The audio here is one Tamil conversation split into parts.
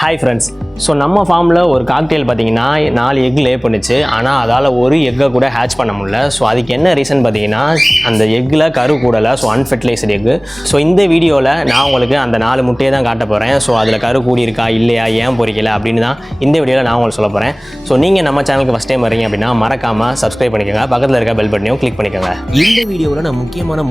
Hi friends, ஸோ நம்ம ஃபார்மில் ஒரு காக்டெயில் பார்த்தீங்கன்னா நாலு எக் லே பண்ணுச்சு. ஆனால் அதால் ஒரு எக்கை கூட ஹேட்ச் பண்ண முடியல. ஸோ அதுக்கு என்ன ரீசன் பார்த்தீங்கன்னா அந்த எக்கில் கரு கூடலை ஸோ அன்ஃபெர்டிலைஸ்டு எக்கு ஸோ இந்த வீடியோவில் நான் உங்களுக்கு அந்த நாலு முட்டையை தான் காட்ட போகிறேன் ஸோ அதில் கரு கூடி இருக்கா இல்லையா ஏன் பொறிக்கல அப்படின்னு தான் இந்த வீடியோவில் நான் உங்களுக்கு சொல்ல போகிறேன் ஸோ நீங்கள் நம்ம சேனலுக்கு ஃபஸ்ட் டைம் வரீங்க அப்படின்னா மறக்காமல் சப்ஸ்கிரைப் பண்ணிக்கோங்க. பக்கத்தில் இருக்க பெல் பட்டனையும் கிளிக் பண்ணிக்கோங்க. இந்த வீடியோவில் நான் முக்கியமான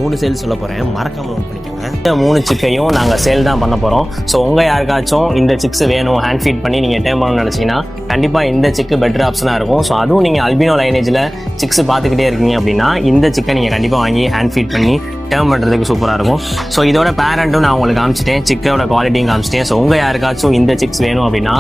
மூணு சேல் சொல்ல போகிறேன் மறக்காமல் நோட் பண்ணிக்கோங்க. இந்த மூணு சிக்கையும் நாங்கள் சேல் தான் பண்ண போகிறோம் ஸோ உங்கள் யாருக்காச்சும் இந்த சிக்ஸ் வேணும் ஹேண்ட் ஃபீட் பண்ணி நீங்கள் டேம் பண்ணணும்னு நினச்சிங்கன்னா கண்டிப்பாக இந்த சிக்கு பெட்டர் ஆப்ஷனாக இருக்கும். ஸோ அதுவும் நீங்கள் அல்பினோ லைனேஜில் சிக்ஸ் பார்த்துக்கிட்டே இருக்கீங்க அப்படின்னா இந்த சிக்கை நீங்கள் கண்டிப்பாக வாங்கி ஹேண்ட் ஃபீட் பண்ணி டேர்ம் பண்ணுறதுக்கு சூப்பராக இருக்கும். ஸோ இதோட பேரண்ட்டும் நான் உங்களுக்கு காமிச்சிட்டேன். சிக்கோட குவாலிட்டியும் காமிச்சிட்டேன். ஸோ உங்கள் யாருக்காச்சும் இந்த சிக்ஸ் வேணும் அப்படின்னா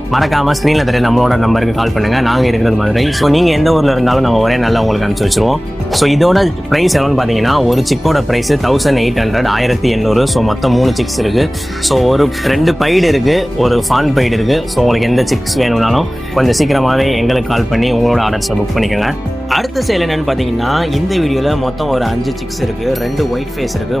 மறக்காமல் ஸ்க்ரீனில் தெரிய நம்மளோட நம்பருக்கு கால் பண்ணுங்கள் நாங்கள் இருக்கிறது மதுரை. ஸோ நீங்கள் எந்த ஊரில் இருந்தாலும் நம்ம ஒரே நல்லா உங்களுக்கு அனுப்பிச்சி வச்சுருவோம். ஸோ இதோட ப்ரைஸ் எவ்வளோன்னு பார்த்தீங்கன்னா ஒரு சிக்கோட ப்ரைஸ் தௌசண்ட் எயிட் ஹண்ட்ரட் ஆயிரத்தி எண்ணூறு. ஸோ மொத்தம் மூணு சிக்ஸ் இருக்குது ஸோ ஒரு ரெண்டு பைடு இருக்குது ஒரு ஃபான் பைடு இருக்குது ஸோ உங்களுக்கு எந்த சிக்ஸ் வேணும்னாலும் கொஞ்சம் சீக்கிரமாகவே எங்களுக்கு கால் பண்ணி உங்களோட ஆர்டர்ஸை புக் பண்ணிக்கோங்க. அடுத்த செயல் என்னன்னு பார்த்தீங்கன்னா இந்த வீடியோவில் மொத்தம் ஒரு அஞ்சு சிக்ஸ் இருக்குது ரெண்டு ஒயிட் ஃபேஸ் இருக்குது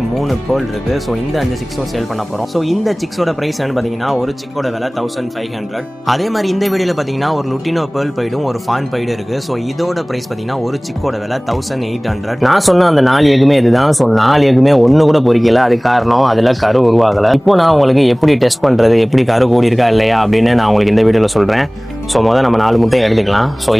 மூணு பேர்ல் இருக்குது ஸோ இந்த அஞ்சு சிக்ஸும் சேல் பண்ண போகிறோம் ஸோ இந்த சிக்ஸோட ப்ரைஸ் என்னன்னு பார்த்தீங்கன்னா ஒரு சிக்கோட விலை தௌசண்ட் ஃபைவ் ஹண்ட்ரட் அதே மாதிரி இந்த வீடியோவில் பார்த்தீங்கன்னா ஒரு லுட்டினோ பேர்ல் பைடும் ஒரு ஃபான் பைடும் இருக்குது ஸோ இதோட ப்ரைஸ் பார்த்தீங்கன்னா ஒரு சிக்கோட விலை தௌசண்ட் எயிட் ஹண்ட்ரட் நான் சொன்ன அந்த நாலு எகுமே இதுதான். ஸோ நாலு எகுமே ஒன்று கூட பொறிக்கல. அது காரணம் அதில் கரு உருவாகலை. இப்போ நான் உங்களுக்கு எப்படி டெஸ்ட் பண்ணுறது எப்படி கரு கூடியிருக்கா இல்லையா அப்படின்னு நான் உங்களுக்கு இந்த வீடியோவில் சொல்கிறேன் ஸோ முதல் நம்ம நாலு முட்டையை எடுத்துக்கலாம். ஸோ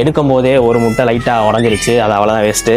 எடுக்கும் போதே ஒரு முட்டை லைட்டாக உடஞ்சிருச்சு. அது அவ்வளோதான் வேஸ்ட்டு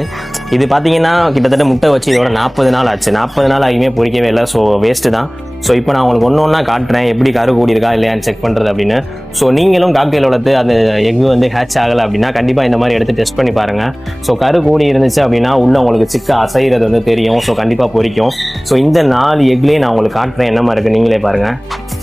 இது பார்த்தீங்கன்னா கிட்டத்தட்ட முட்டை வச்சு இதோட நாற்பது நாள் ஆச்சு. நாற்பது நாள் ஆகியுமே பொறிக்கவே இல்லை. ஸோ வேஸ்ட்டு தான். ஸோ இப்போ நான் உங்களுக்கு ஒன்று ஒன்றா காட்டுறேன். எப்படி கரு கூடி இருக்கா இல்லையான்னு செக் பண்ணுறது அப்படின்னு. ஸோ நீங்களும் காக்டெயில் வளர்த்து அந்த எக்கு வந்து ஹேட்ச் ஆகலை அப்படின்னா கண்டிப்பாக இந்த மாதிரி எடுத்து டெஸ்ட் பண்ணி பாருங்கள் ஸோ கரு கூடி இருந்துச்சு அப்படின்னா உள்ள உங்களுக்கு சிக்க அசைகிறது வந்து தெரியும். ஸோ கண்டிப்பாக பொரிக்கும் ஸோ இந்த நாலு எக்லேயே நான் உங்களுக்கு காட்டுறேன் என்ன மாதிரி இருக்குது நீங்களே பாருங்கள்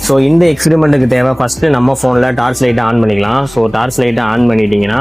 ஸோ இந்த எக்ஸ்பெரிமெண்ட்டுக்கு தேவை. ஃபஸ்ட்டு நம்ம ஃபோனில் டார்ச் லைட்டை ஆன் பண்ணிக்கலாம். ஸோ டார்ச் லைட்டை ஆன் பண்ணிட்டீங்கன்னா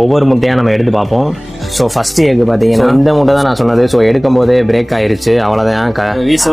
ஒவ்வொரு முட்டையாக நம்ம எடுத்து பார்ப்போம். ஸோ ஃபர்ஸ்ட் எக் பார்த்தீங்கன்னா இந்த முட்டை தான் நான் சொன்னது. ஸோ எடுக்கும் போதே பிரேக் ஆயிருச்சு. அவ்வளோதான் க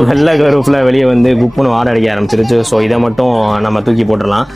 வெள்ளை கருப்பில் வெளியே வந்து குப்புன்னு வாட அடிக்க ஆரம்பிச்சிருச்சு. ஸோ இதை மட்டும் நம்ம தூக்கி போட்டுடலாம்.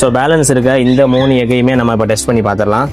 ஸோ பேலன்ஸ் இருக்க இந்த மூணு எக்கையுமே நம்ம இப்போ டெஸ்ட் பண்ணி பார்த்துடலாம்.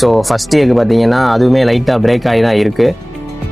ஸோ ஃபர்ஸ்ட் எக் பார்த்தீங்கன்னா அதுவுமே லைட்டாக பிரேக் ஆகி தான் இருக்குது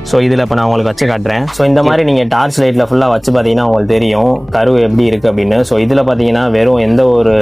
ஸோ இதில் இப்போ நான் உங்களுக்கு வச்சு காட்டுறேன். ஸோ இந்த மாதிரி நீங்கள் டார்ச் லைட்டில் ஃபுல்லாக வச்சு பார்த்தீங்கன்னா உங்களுக்கு தெரியும் கரு எப்படி இருக்குது அப்படின்னு. ஸோ இதில் பார்த்தீங்கன்னா வெறும் எந்த ஒரு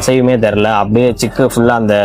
அசைவுமே தெரில அப்படியே சிக்கு ஃபுல்லாக அந்த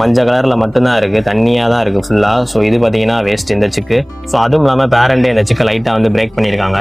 மஞ்சள் கலரில் மட்டும்தான் இருக்குது தண்ணியாக தான் இருக்குது ஃபுல்லாக ஸோ இது பார்த்தீங்கன்னா வேஸ்ட் இந்த சிக்கு. ஸோ அதுவும் இல்லாமல் பேரண்ட்டே இந்த சிக்கை லைட்டாக வந்து பிரேக் பண்ணியிருக்காங்க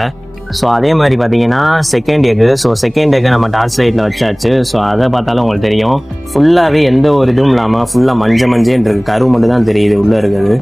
ஸோ அதே மாதிரி பார்த்தீங்கன்னா second egg so second egg நம்ம டார்ச் லைட்டில் வச்சாச்சு. ஸோ அதை பார்த்தாலும் உங்களுக்கு தெரியும். ஃபுல்லாகவே எந்த ஒரு இதுவும் இல்லாமல் ஃபுல்லாக மஞ்சள் மஞ்சேன்னு இருக்குது கரு மட்டும் தான் தெரியுது. உள்ளே இருக்குது.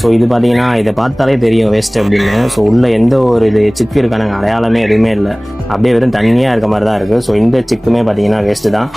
ஸோ இது பார்த்தீங்கன்னா இதை பார்த்தாலே தெரியும் வேஸ்ட் அப்படின்னு. ஸோ உள்ளே எந்த ஒரு இது சிக்கு இருக்கான அடையாளமே எதுவுமே இல்லை. அப்படியே வெறும் தண்ணியாக இருக்க மாதிரி தான் இருக்குது ஸோ இந்த சிக்குமே பார்த்தீங்கன்னா வேஸ்ட்டு தான்.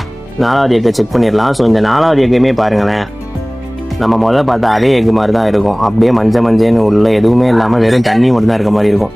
நாலாவது எக்கை செக் பண்ணிடலாம். ஸோ இந்த நாலாவது எக்கையுமே பாருங்களேன். நம்ம முதல்ல பார்த்தா அதே எக் மாதிரி தான் இருக்கும். அப்படியே மஞ்சள் மஞ்சள்னு உள்ள எதுவுமே இல்லாமல் வெறும் தண்ணி மட்டும் தான் இருக்க மாதிரி இருக்கும்.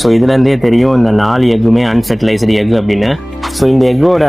ஸோ இதுலேருந்தே தெரியும் இந்த நாலு எக்குமே அன்ஃபெர்டிலைஸ்டு எக் அப்படின்னு. ஸோ இந்த எக்கோட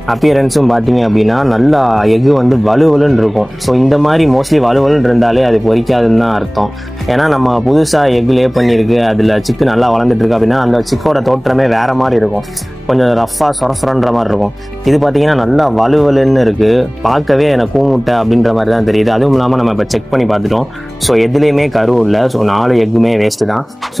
அப்பியரன்ஸும் பார்த்தீங்க அப்படின்னா நல்லா எக்கு வந்து வலுவலுன்னு இருக்கும். ஸோ இந்த மாதிரி மோஸ்ட்லி வலுவலுன்னு இருந்தாலே அது பொரிக்காதுன்னு தான் அர்த்தம். ஏன்னா நம்ம புதுசாக எஃகு லே பண்ணியிருக்கு அதில் சிக்கு நல்லா வளர்ந்துட்டுருக்கு அப்படின்னா அந்த சிக்கோட தோற்றமே வேறு மாதிரி இருக்கும். கொஞ்சம் ரஃப்பாக சொர சொரன்ற மாதிரி இருக்கும். இது பார்த்தீங்கன்னா நல்லா வலுவலுன்னு இருக்குது பார்க்கவே எனக்கு கூமுட்டை அப்படின்ற மாதிரி தான் தெரியுது. அதுவும் இல்லாமல் நம்ம இப்போ செக் பண்ணி பார்த்துட்டோம். ஸோ எதுலேயுமே கரு இல்லை. ஸோ நாலு எக்குமே வேஸ்ட்டு தான். ஸோ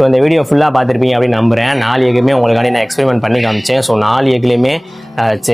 இந்த வீடியோ ஃபுல்லாக பார்த்துருப்பீங்க அப்படின்னு நம்புகிறேன் நாலு எக்குமே உங்களுக்காண்டி நான் எக்ஸ்பெரிமெண்ட் பண்ணி காமிச்சேன். ஸோ நாலு எக்குலேயுமே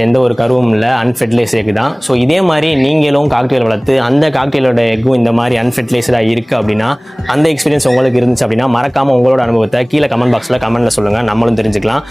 எந்த ஒரு கருவும் இல்லை அன்ஃபெர்டிலைஸ் எக் தான். ஸோ இதே மாதிரி நீங்களும் காக்டெயில் வளர்த்து அந்த காக்டெயிலோட எக்கும் இந்த மாதிரி அன்ஃபெர்டிலைஸ்டாக இருக்குது அப்படின்னா அந்த எக்ஸ்பீரியன்ஸ் உங்களுக்கு இருந்துச்சு அப்படின்னா மறக்காமல் உங்களோட அனுபவத்தை கீழே கமெண்ட் பாக்ஸில் கமெண்ட்டில் சொல்லுங்கள் நம்மளும் தெரிஞ்சுக்கலாம்.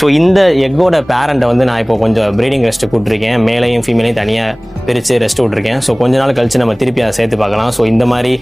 ஸோ இந்த எக்கோட பேரண்ட்டை வந்து நான் இப்போ கொஞ்சம் ப்ரீடிங் ரெஸ்ட் கூட்டிருக்கேன் மேலையும் ஃபீமேலையும் தனியாக பிரித்து ரெஸ்ட் விட்ருக்கேன் ஸோ கொஞ்ச நாள் கழிச்சு நம்ம திருப்பி அதை சேர்த்து பார்க்கலாம். ஸோ இந்த மாதிரி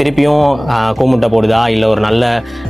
திருப்பியும் கூமுட்டை போடுதா இல்லை ஒரு நல்ல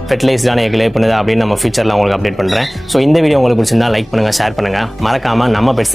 ஃபெர்டிலைஸ்டான எக் லே பண்ணுதா அப்படின்னு நம்ம ஃபியூச்சரில் உங்களுக்கு அப்டேட் பண்ணுறேன் ஸோ இந்த வீடியோ உங்களுக்கு பிடிச்சிருந்தா லைக் பண்ணுங்கள் ஷேர் பண்ணுங்கள் மறக்காமல் நம்ம பெட்ஸ்